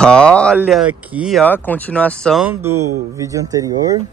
Olha aqui, ó, continuação do vídeo anterior.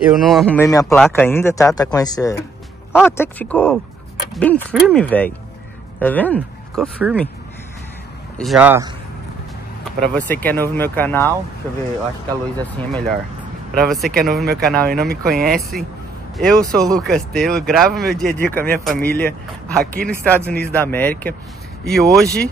Eu não arrumei minha placa ainda, tá? Tá com esse... Ó, até que ficou bem firme, velho. Tá vendo? Ficou firme. Já, pra você que é novo no meu canal, deixa eu ver, eu acho que a luz assim é melhor. Pra você que é novo no meu canal e não me conhece, eu sou o Lucas Telo, gravo meu dia a dia com a minha família aqui nos Estados Unidos da América. E hoje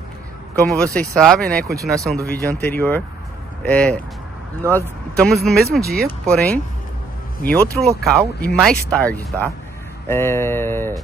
como vocês sabem, né, continuação do vídeo anterior, é, nós estamos no mesmo dia, porém em outro local e mais tarde, tá? É,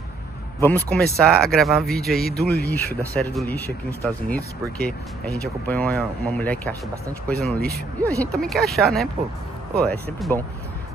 vamos começar a gravar um vídeo aí do lixo, da série do lixo aqui nos Estados Unidos, porque a gente acompanha uma, uma mulher que acha bastante coisa no lixo e a gente também quer achar, né, pô? Pô, é sempre bom.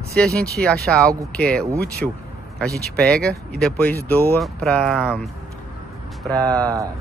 Se a gente achar algo que é útil, a gente pega e depois doa pra, pra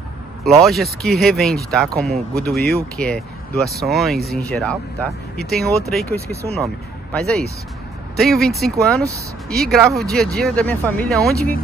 lojas que revende, tá? Como Goodwill, que é doações em geral, tá? E tem outra aí que eu esqueci o nome. Mas é isso. Tenho 25 anos e gravo o dia a dia da minha família onde,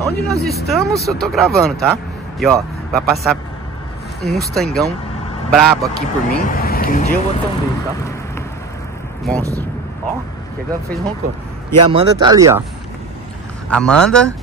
onde nós estamos, eu tô gravando, tá? E ó, vai passar um Mustangão brabo aqui por mim, que um dia eu vou ter um dele, tá? Monstro. Ó, chegando, fez roncou. E a Amanda tá ali, ó. Amanda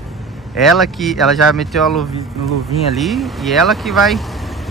ela que ela já meteu a luvinha ali e ela que vai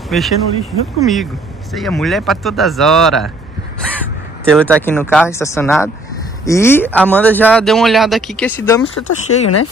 mexer no lixo junto comigo. Isso aí, a mulher para todas as horas. Telo tá aqui no carro estacionado. E a Amanda já deu uma olhada aqui que esse dumpster tá cheio, né?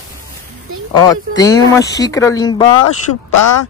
Tem Ó, tem uma xícara ali embaixo, pá.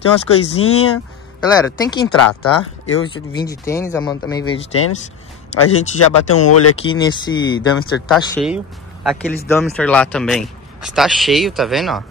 Tem umas coisinhas. Galera, tem que entrar, tá? Eu vim de tênis, a Amanda também veio de tênis. A gente já bateu um olho aqui nesse dumpster, tá cheio. Aqueles dumpster lá também Está cheio, tá vendo, ó?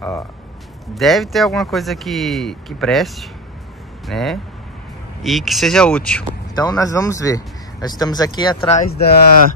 ó deve ter alguma coisa que, que preste, né? E que seja útil. Então nós vamos ver. Nós estamos aqui atrás da...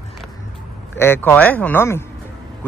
É, qual é o nome?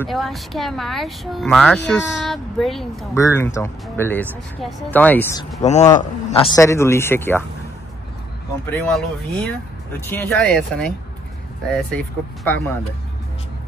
Eu acho que é Marshall Marshalls Burlington. Burlington, beleza. É então é isso. Vamos à série do lixo aqui, ó. Comprei uma luvinha. Eu tinha já essa, né? Essa aí ficou pra Amanda.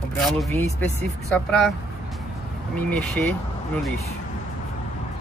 Comprei uma luvinha específica só pra me mexer no lixo.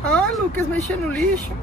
Ah, Lucas, mexer no lixo.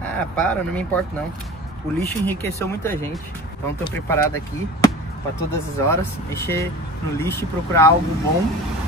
Ah, para, não me importa não. O lixo enriqueceu muita gente. Então tô preparado aqui para todas as horas mexer no lixo e procurar algo bom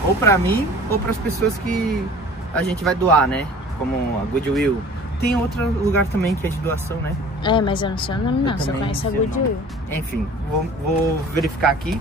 ou para mim ou para as pessoas que a gente vai doar, né? Como a Goodwill. Tem outro lugar também que é de doação, né? É, mas eu não sei o nome não, só conheço a Goodwill. Enfim, vou, vou verificar aqui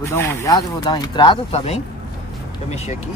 Vou dar uma olhada, vou dar uma entrada, tá bem? Deixa eu mexer aqui.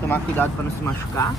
Tomar cuidado para não se machucar.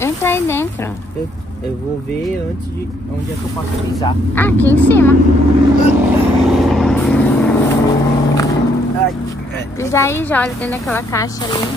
Entra aí dentro. Eu, eu, vou ver antes de onde é que eu posso pisar. Ah, aqui em cima. Ai, é. Pisa aí, já olha dentro daquela caixa ali.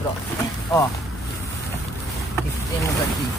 Pronto. Ó. O que temos aqui?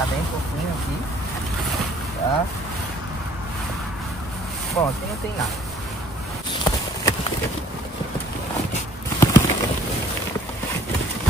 Tá bem pouquinho aqui. Tá? Bom, aqui não tem nada.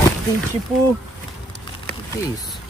Aqui tem tipo... O que é isso?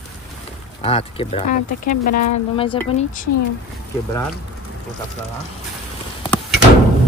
Ah, tá quebrado. Ah, tá quebrado, mas é bonitinho. Quebrado. Vou colocar pra lá.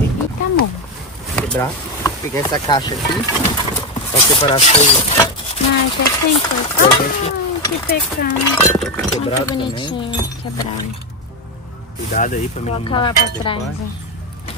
E tá bom. Quebrado. Vou pegar essa caixa aqui. Pra separar as coisas. Ah, tá sem que pecado. Quebrado que bonitinho, também. quebrado. Cuidado aí pra mim Coloca lá pra trás.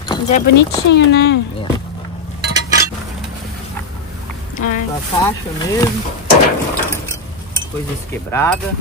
Mas é bonitinho, né? É. Ai. A faixa mesmo. Coisas quebradas.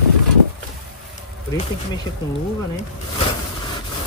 Por isso tem que mexer com luva, né?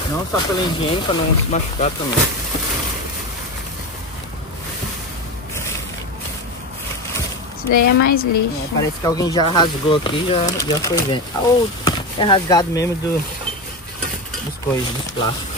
Não só pela higiene, pra não se machucar também. Esse daí é mais lixo. É, parece que alguém já rasgou aqui já já foi vendo. Ah, ou é rasgado mesmo do, dos coisas, dos plásticos.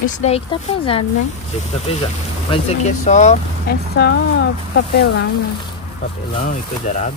Esse daí que tá pesado, né? Esse aqui tá pesado. Mas isso aqui é só... É só papelão, né? Papelão e coisa errada.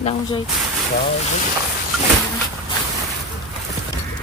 Dá um jeito. Só...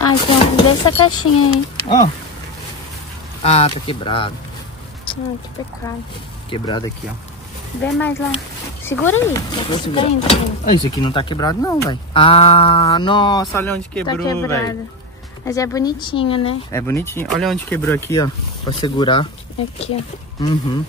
Ah, então dessa caixinha aí. Ó. Oh. Ah, tá quebrado. Ah, que pecado. Quebrado aqui, ó. Vê mais lá. Segura aí. Ah, isso aqui não tá quebrado não, velho. Ah, nossa, olha onde quebrou, tá velho. Mas é bonitinho, né? É bonitinho. Olha onde quebrou aqui, ó. Pra segurar. Aqui, ó. Uhum.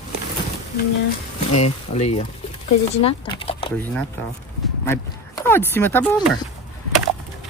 Minha É, olha aí, ó. coisa de Natal. Coisa de Natal. Mas, não, a de cima tá boa, amor.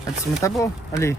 A de cima tá boa, olha aí.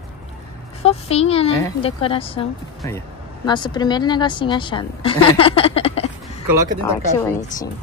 Fofinha, né? É. Decoração. Aí, Nosso primeiro negocinho achado. ó. Coloca dentro Olha da que caixa. aí. bonitinho.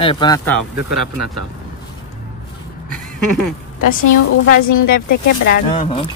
É, pra Natal, decorar pro Natal. Tá sem o, o vasinho deve ter quebrado. Aham.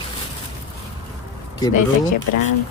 Deve ter Quebrou. quebrado.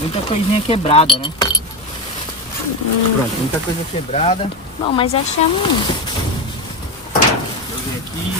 Muita coisinha quebrada, né? Pronto, muita coisa quebrada. Bom, mas achamos um. Deixa eu ver aqui.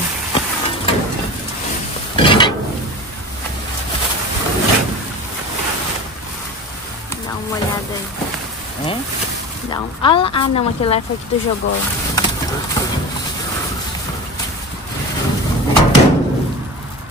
Dá uma olhada aí. Hã? Dá um... Ah, ah, não, aquele lá foi que tu jogou.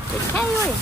Que é, Yuri?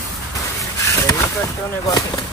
Peraí eu achei um negócio aqui.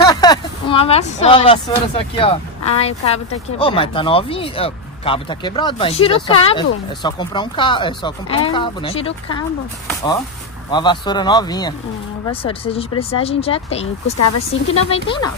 Uma Ó, a vassoura. vassoura, só aqui, ó. Ai, o cabo tá quebrado. Ô, mas tá novinho. ó, O cabo tá quebrado, mas. Tira é o só- cabo. É, é só comprar um cabo. É só comprar um É, cabo, né? tira o cabo. Ó, uma vassoura novinha. É, uma vassoura. Se a gente precisar, a gente já tem. Custava R$ 5,99.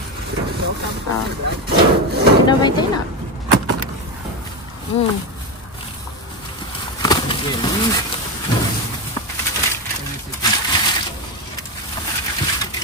Ó. 5,99. Hum.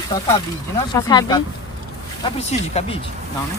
Só cabide, não Só precisa de cabide? Não precisa de cabide? Não, né?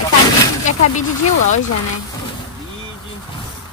É cabide, é cabide de loja, né? Cabide.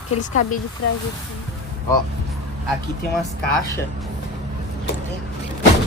Aqueles cabides frágeis. assim. Ó, aqui tem umas caixas.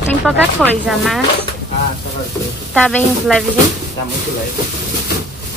Tem pouca coisa, mas Ah, só ser. tá bem levezinho. Tá muito leve.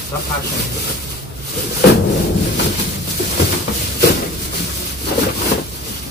Só mesmo.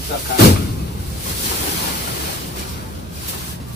Só caixa.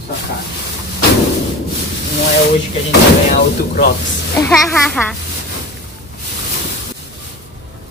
Só caixa. Não é hoje que a gente vai ganhar outro Crocs.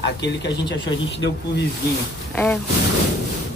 Aquele que a gente achou, a gente deu pro vizinho. é,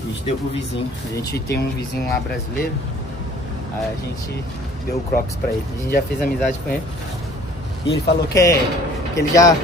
A gente deu pro vizinho. A gente tem um vizinho lá brasileiro. Aí a gente deu o Crocs pra ele. A gente já fez amizade com ele. E ele falou que, é, que ele já.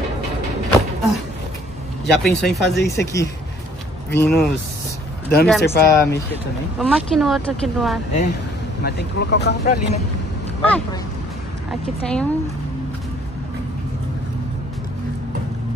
ah, Já pensou em fazer isso aqui. Vir nos dumpster pra mexer também. vamos aqui no outro aqui do lado. É, mas tem que colocar o carro pra ali, né? Ai, aqui tem um.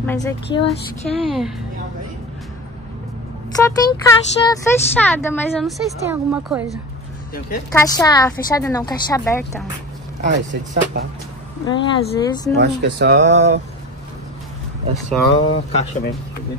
Mas aqui eu acho que é. Só tem caixa fechada, mas eu não sei se tem alguma coisa. Tem o quê? Caixa fechada não, caixa aberta. Ah, isso é de sapato. É, às vezes Eu não. acho que é só. É só caixa mesmo. Deixa eu ver.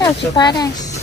É o que parece.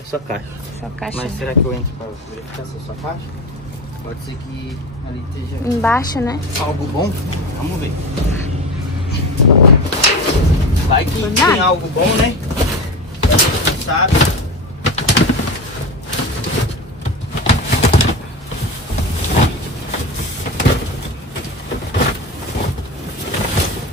É só caixa. Só caixa. Mas será que eu entro pra verificar se é só caixa? Pode ser que ali esteja Embaixo, né? algo bom. Vamos ver. Vai que tem algo bom, né? Sabe.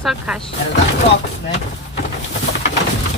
Só caixa. Era da Crocs, né?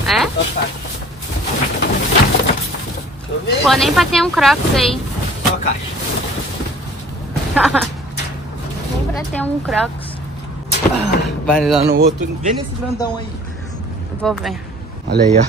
É? Só caixa. Deixa eu ver. Pô, nem pra ter um Crocs aí. Só caixa. Nem pra ter um Crocs. Vai lá no outro. Vê nesse grandão aí. Vou ver. Olha aí, ó.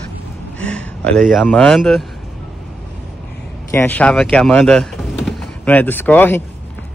Olha aí, a Amanda. Quem achava que a Amanda não é dos corre?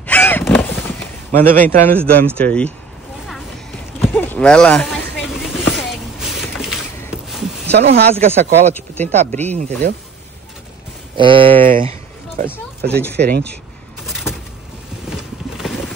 Amanda vai entrar nos dumpster aí. Vai lá. Só não rasga a sacola, tipo, tenta abrir, entendeu? É. faz- fazer diferente.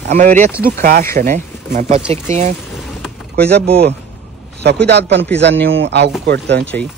A maioria é tudo caixa, né? Mas pode ser que tenha coisa boa. Só cuidado pra não pisar nenhum algo cortante aí.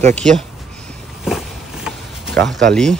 Tô aqui, ó. O carro tá ali.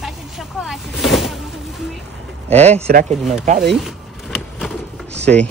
Caixa de chocolate. Aqui tem alguma coisa de mercado. É? Será que é de mercado aí? Sei.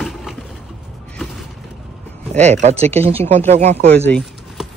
É, pode ser que a gente encontre alguma coisa aí.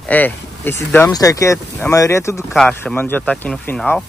É, esse dumpster aqui, é, a maioria é tudo caixa. Mano, já tá aqui no final.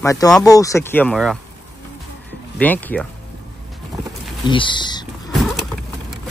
Mas tem uma bolsa aqui, amor, ó. Bem aqui, ó. Isso.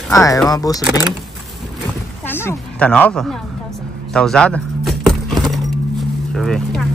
Ah, é uma bolsa bem... Tá Sim. não? Tá nova? Não, tá usando. Tá usada? Deixa eu ver. Tá.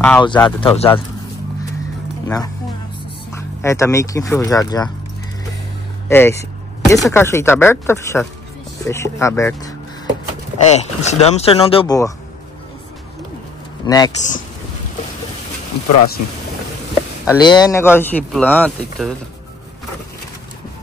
Ah, usada, tá usada. Não. Com alças. É, tá meio que enferrujado já. É, esse, essa caixa aí tá aberta ou tá fechada? Fecha, aberta. É, esse dumpster não deu boa. Next. O próximo. Ali é negócio de planta e tudo.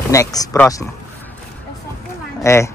Next, próximo. É.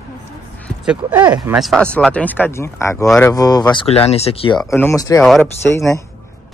É, mais fácil, lá tem uma escadinha. Agora eu vou vasculhar nesse aqui, ó. Eu não mostrei a hora pra vocês, né?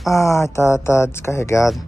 Ah, tá, tá descarregado.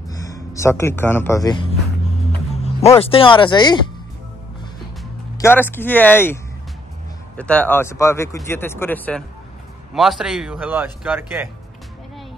Só clicando pra ver. Moço, tem horas aí? Que horas que é aí? Tá, ó, você pode ver que o dia tá escurecendo. Mostra aí o relógio, que hora que é? Peraí.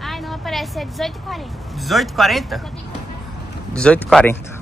Ai, não aparece, é 18h40. 18h40? 18h40.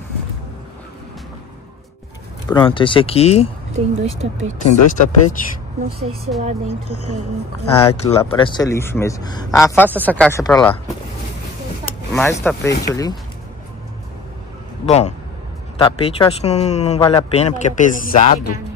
Pronto, esse aqui tem dois tapetes. Tem dois tapetes? Não sei se lá dentro tem alguma coisa. Ah, aquilo lá parece ser lixo mesmo. Ah, faça essa caixa pra lá. Mais tapete ali. Bom, tapete eu acho que não, não vale a pena, vale porque é pesado. Pegar, né?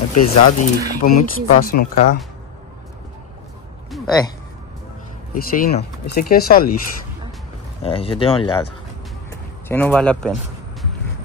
É pesado e ocupa muito espaço no carro. É. Esse aí não. Esse aqui é só lixo. É, já dei uma olhada. Esse aí não vale a pena.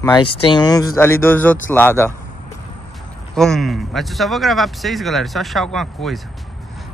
Mas tem uns ali dos outros lados, ó. Hum, mas eu só vou gravar pra vocês, galera, se eu achar alguma coisa.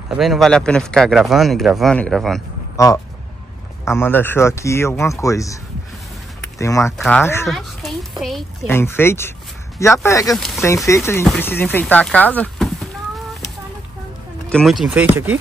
Tá bem? Não vale a pena ficar gravando e gravando e gravando. Ó, Amanda achou aqui alguma coisa. Tem uma caixa. Eu acho que é enfeite. É enfeite? Já pega. Se é enfeite, a gente precisa enfeitar a casa. Nossa, olha tanto Tem muito enfeite aqui?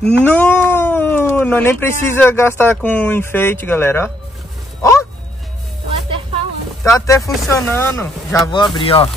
Não, não nem precisa gastar com enfeite, galera. Ó. Até falando. Tá até funcionando. Já vou abrir, ó.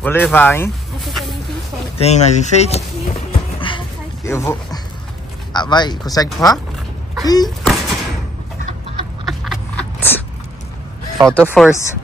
Vou levar, hein? Aqui também tem. Tem mais enfeite? Eu vou... Ah, vai, consegue empurrar? Ih. Falta força.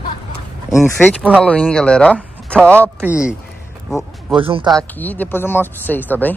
Enfeite pro Halloween, galera, ó. Top! Vou, vou juntar aqui e depois eu mostro pra vocês, tá bem?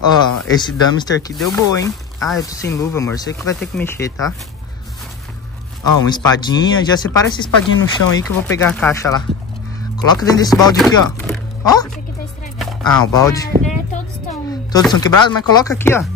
Ó, esse dumpster aqui deu boa, hein? Ah, eu tô sem luva, amor. Você que vai ter que mexer, tá? Ó, uma espadinha. Já separa essa espadinha no chão aí que eu vou pegar a caixa lá. Coloca dentro desse balde aqui, ó. Ó. Esse aqui tá estragado. Ah, o balde. Ah, é, todos estão... Todos são quebrados? Mas coloca aqui, ó.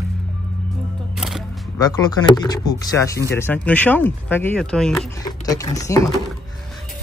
Vai colocando aqui, tipo, o que você acha interessante. No chão? Pega aí, eu tô, em... tô aqui em cima.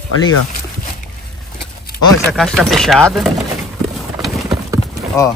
Olha aí, ó. Ó, essa caixa tá fechada. Ó,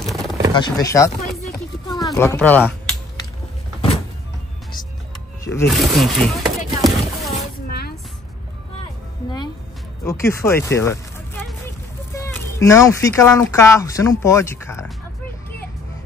caixa fechada. Estão lá. Coloca pra lá. Deixa eu ver o que tem aqui. O. Né? O que foi, Taylor? Eu quero ver o que tem aí. Não, fica lá no carro. Você não pode, cara. Ah?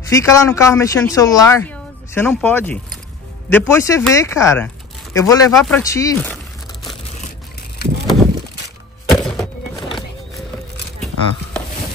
Fica lá no carro mexendo no celular. Você não pode. Depois você vê, cara. Eu vou levar pra ti. Ah,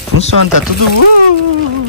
funciona, tá tudo... Uh!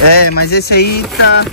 É, mas esse aí tá...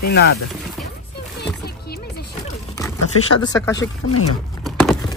Tem nada. Eu não sei o que é esse aqui, mas é. Tá fechada essa caixa aqui também, ó.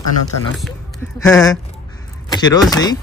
Ah, não, tá não. Cheiroso aí?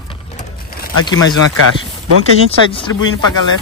Aqui mais uma caixa. Bom que a gente sai distribuindo pra galera.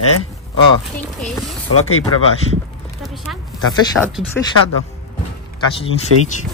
É? Ó, Tem queijo. coloca aí pra baixo. Tá fechado? Tá fechado, tudo fechado, ó. Caixa de enfeite.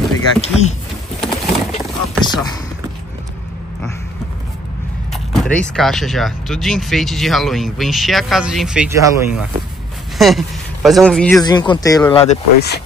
Vou pegar aqui. Ó, pessoal. Ó. Três caixas já. Tudo de enfeite de Halloween. Vou encher a casa de enfeite de Halloween lá. Fazer um videozinho com o Taylor lá depois.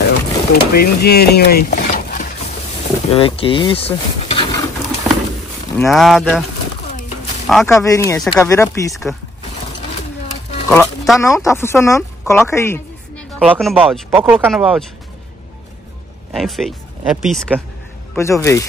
Eu topei um dinheirinho aí. Deixa eu ver que é isso. Nada. Ó a caveirinha. Essa caveira pisca. Colo tá não, tá funcionando. Coloca aí. Coloca no balde. Pode colocar no balde. É enfeite. É pisca. Depois eu vejo.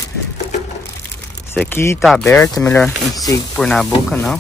Esse aqui tá aberto. é Melhor não sei pôr na boca, não.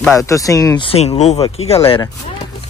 Bah, eu tô sem, sem luva aqui, galera.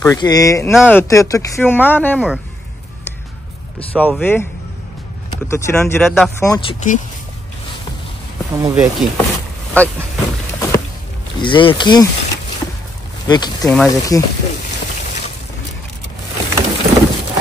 Porque... Não, eu, te, eu tô que filmar, né, amor? Pessoal ver. Eu tô tirando direto da fonte aqui. Vamos ver aqui. Ai. Pisei aqui. Ver o que, que tem mais aqui.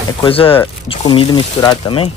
É coisa de comida misturada também.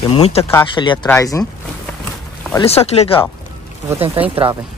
Tem muita caixa ali atrás, hein? Olha só que legal. Eu vou tentar entrar, velho.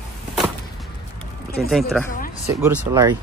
Vou tentar entrar. Segura o celular aí.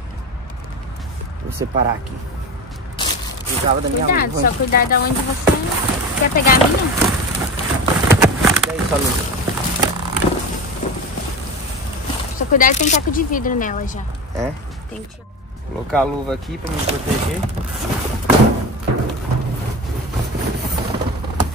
Vou separar aqui. Da Cuidado, só cuidar de onde você quer pegar a minha. E aí, sua luva? Cuidado, tem caco de vidro nela já. É? Tem que... Colocar a luva aqui pra me proteger.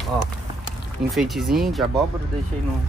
Ó, enfeitezinho de abóbora, deixei no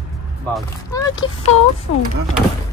balde. Ah, que fofo. Aham.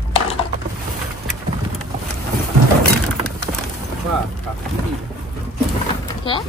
Opa, capo de milho. Quer?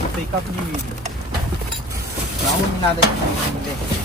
Botei capo de milho. Dá uma iluminada aqui pra ver.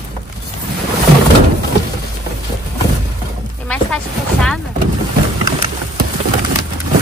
Caixa fechada?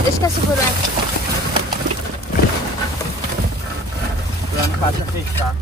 Deixa que eu seguro essa. Pra caixa fechada.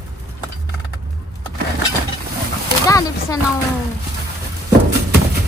Cuidado pra você não...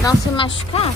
Não se machucar.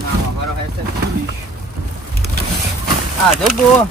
Não, agora o resto é tudo lixo. Ah, deu boa.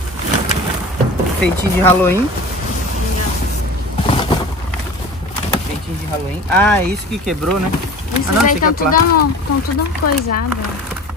Feitinho de Halloween. Halloween. Ah, é isso que quebrou, né? Esses Ah, não, aí estão tudo, am- tudo coisado.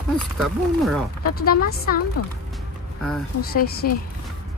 Mas tá bom, ó. Tá tudo amassado. Ah, Não sei se...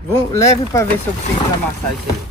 vou, leve pra ver se eu consigo amassar isso aí.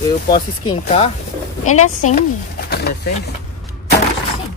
Eu posso esquentar. Ele acende. Eu acho que sim.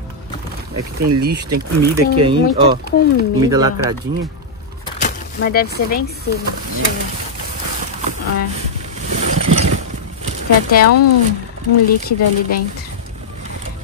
É que tem lixo, tem comida Tem aqui ainda. muita Ó, comida. comida lacradinha. Mas deve ser vencido. Deixa eu ver. É. Tem até um, um líquido ali dentro.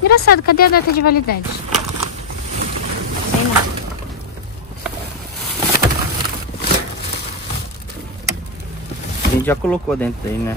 Engraçado, cadê a data de validade? Sei não. A gente já colocou dentro daí, né?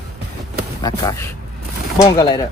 Na caixa. Bom, galera,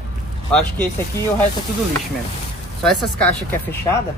acho que esse aqui e o resto é tudo lixo mesmo. Só essas caixas que é fechada,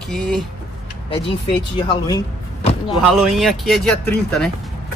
que é de enfeite de Halloween. O Halloween aqui é dia 30, né?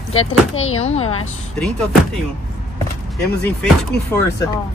Dia 31, eu acho. 30 ou 31. Temos enfeite com força. Ó.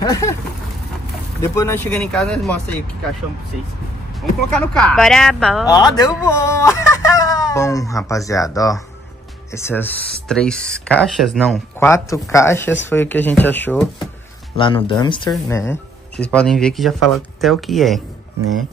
Depois nós chegando em casa, nós mostramos aí o que que achamos pra vocês. Vamos colocar no carro. Bora, bora. Ó, deu bom! bom, rapaziada, ó. Essas três caixas, não, quatro caixas foi o que a gente achou lá no dumpster, né? Vocês podem ver que já fala até o que é, né?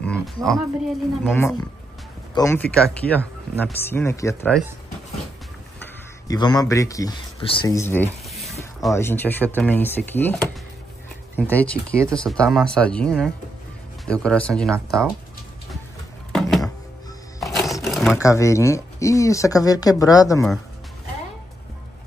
Hum, ó, Vamos abrir ali na vamos, mesa. vamos ficar aqui, ó, na piscina aqui atrás. E vamos abrir aqui pra vocês verem. Ó, a gente achou também isso aqui. Tem até etiqueta, só tá amassadinho, né? Decoração de Natal. Aí. Uma caveirinha. Ih, essa caveira quebrada, amor.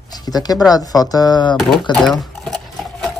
Esse aqui tá quebrado, falta a boca dela.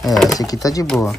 É, essa aqui tá de boa.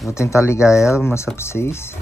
Vou tentar ligar ela, vou mostrar pra vocês.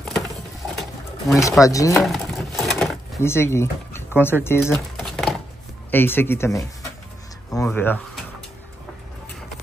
Uma espadinha. Isso aqui. Com certeza é isso aqui também. Vamos ver, ó.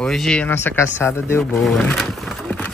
Hoje a nossa caçada deu boa, hein?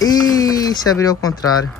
Ih, se abriu ao contrário.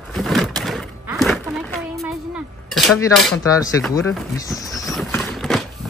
Ah, como é que eu ia imaginar? É só virar ao contrário, segura. Isso.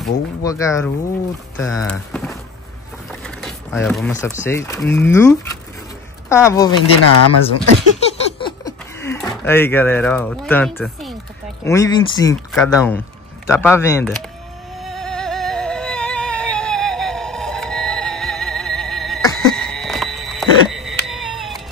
Boa, garota. Aí, ó, vou mostrar pra vocês. Nu. Ah, vou vender na Amazon. Aí, galera, ó, o tanto. 1,25 tá aqui. 1,25 cada um. Tá pra venda.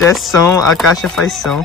Até som, a caixa faz som.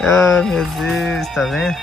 Ah, meu Deus, tá vendo?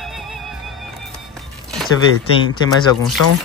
Deixa eu ver, tem, tem mais algum som?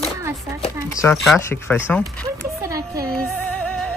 Não, é só a caixa. Só a caixa que faz som? Por que será que eles...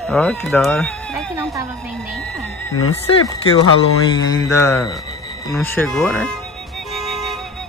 Ó, que da hora. Será que não tava vendendo? Não sei, porque o Halloween ainda não chegou, né?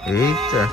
Eita.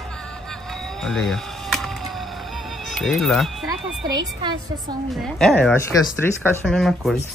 Olha aí, ó. Sei lá. Será que as três caixas são dessas? É, eu acho que as três caixas é a mesma coisa.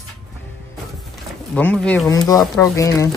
Vamos ver, vamos doar pra alguém, né?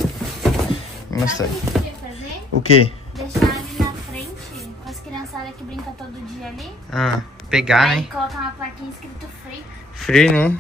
Vamos Sabe o que fazer? O quê? Deixar ali na frente, com as criançadas que brincam todo dia ali. Ah, pegar, Aí né? colocar uma plaquinha escrito free Free, né?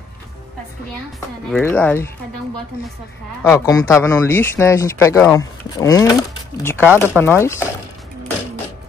pras crianças, né? Verdade. Cada um bota na sua casa. Ó, como tava no lixo, né? A gente pega ó, um de cada pra nós.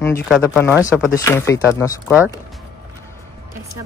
Um de cada pra nós, só pra deixar enfeitado nosso quarto.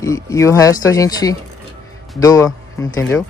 E, e o resto a gente doa, entendeu?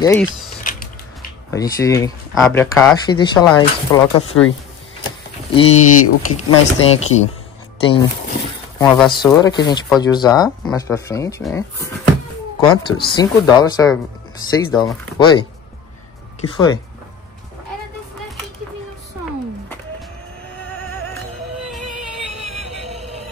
E é isso. A gente abre a caixa e deixa lá, e coloca free. E o que mais tem aqui? Tem uma vassoura que a gente pode usar mais pra frente, né? Quanto? 5 dólares, 6 dólares. Oi? que foi? Era desse daqui que vinha o som.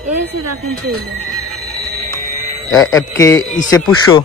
Esse da comprido. É, é porque e você puxou.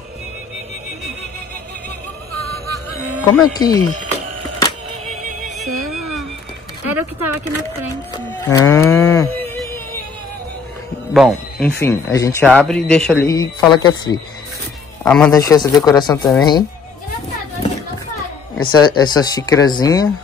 Como é que... Sei lá. Era o que tava aqui na frente. Ah. Bom, enfim, a gente abre e deixa ali e fala que é free. Amanda achou essa decoração também. Essa, essa xícarazinha.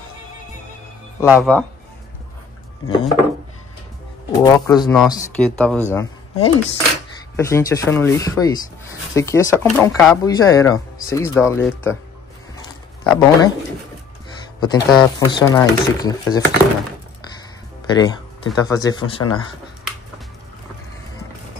Lavar. Né? O óculos nosso que ele tava usando. É isso. O que a gente achou no lixo foi isso. Isso aqui é só comprar um cabo e já era, ó. 6 dólares, tá? Bom, né? Vou tentar funcionar isso aqui, fazer funcionar. Pera aí, vou tentar fazer funcionar.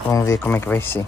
Vamos ver como é que vai ser.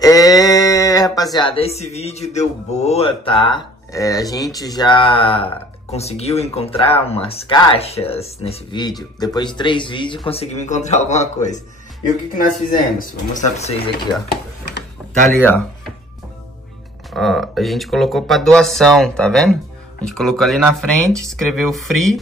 É, rapaziada, esse vídeo deu boa, tá? É, a gente já conseguiu encontrar umas caixas nesse vídeo. Depois de três vídeos, conseguimos encontrar alguma coisa. E o que, que nós fizemos? Vou mostrar pra vocês aqui, ó. Tá ali, ó. Ó, a gente colocou pra doação, tá vendo? A gente colocou ali na frente, escreveu free.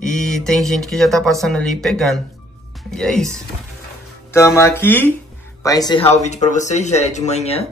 E tem gente que já tá passando ali pegando. E é isso. Tamo aqui. Para encerrar o vídeo para vocês, já é de manhã.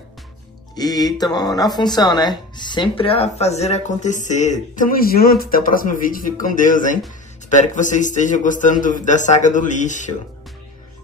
E tamo na função, né? Sempre a fazer acontecer. Tamo junto, até o próximo vídeo. Fique com Deus, hein? Espero que vocês estejam gostando do, da saga do lixo.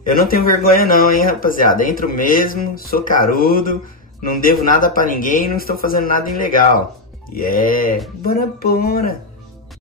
Eu não tenho vergonha não, hein, rapaziada. Entro mesmo, sou carudo, não devo nada para ninguém, não estou fazendo nada ilegal. E yeah. é... Bora, bora.